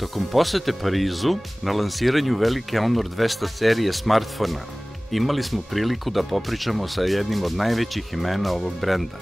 Tokom posete Parizu, na lansiranju velike Honor 200 serije smartfona, imali smo priliku da popričamo sa jednim od najvećih imena ovog brenda.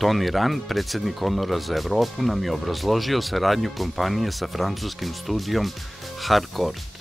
Tony Ran, predsednik Honora za Evropu, nam je obrazložio saradnju kompanije sa francuskim studijom Hardcore.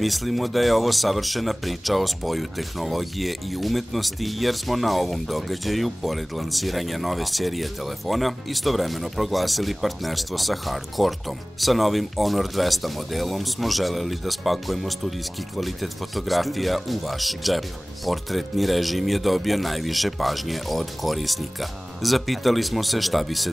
Mislimo da je ovo savršena priča o spoju tehnologije i umetnosti jer smo na ovom događaju, pored lansiranja nove serije telefona, istovremeno proglasili partnerstvo sa Hardcortom. Sa novim Honor 200 modelom smo želeli da spakujemo studijski kvalitet fotografija u vaš džep. Portretni režim je dobio najviše pažnje od korisnika. Zapitali smo se šta bi se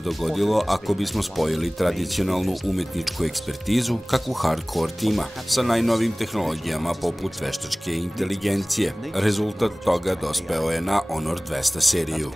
dogodilo ako bismo spojili tradicionalnu umetničku ekspertizu kakvu hardcore ima sa najnovim tehnologijama poput veštačke inteligencije. Rezultat toga dospeo je na Honor 200 seriju.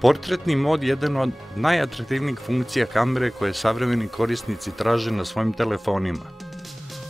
Portretni mod je jedan od najatraktivnijih funkcija kamere koje savremeni korisnici traže na svojim telefonima.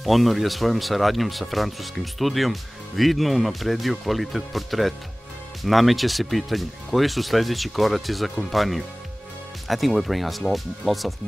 Honor je svojom saradnjom sa francuskim studijom vidno unapredio kvalitet portreta, Nameće se pitanje, koji su sledeći koraci za kompaniju?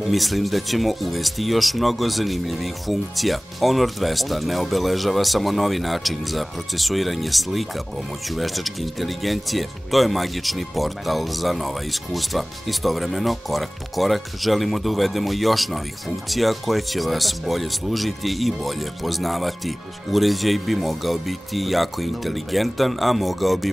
Mislim da ćemo uvesti još mnogo zanimljivih funkcija. Honor 200 ne obeležava samo novi način za procesuiranje slika pomoću veštačke inteligencije. To je magični portal za nova iskustva. Istovremeno, korak po korak, želimo da uvedemo još novih funkcija koje će vas bolje služiti i bolje poznavati. Uređaj bi mogao biti jako inteligentan, a mogao bi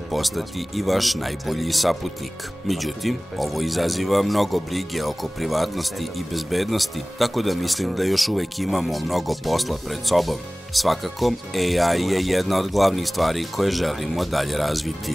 postati i vaš najbolji saputnik. Međutim, ovo izaziva mnogo brige oko privatnosti i bezbednosti, tako da mislim da još uvek imamo mnogo posla pred sobom. Svakako, AI je jedna od glavnih stvari koje želimo dalje razviti.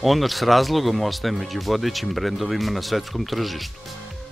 Honor s razlogom ostaje među vodećim brendovima na svetskom tržištu.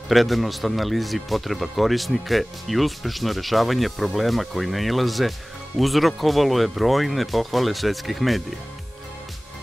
Predanost analizi potreba korisnika i uspešno rešavanje problema koji nailaze uzrokovalo je brojne pohvale svetskih medija.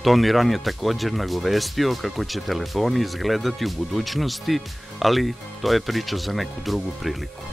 Tony Ran je također nagovestio kako će telefoni izgledati u budućnosti, ali to je priča za neku drugu priliku.